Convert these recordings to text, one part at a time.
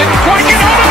didn't quite get out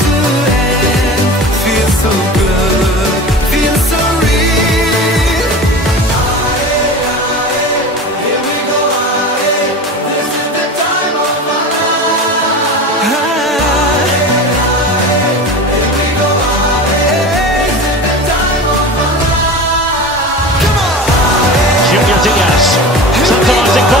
Sometimes it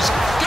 season.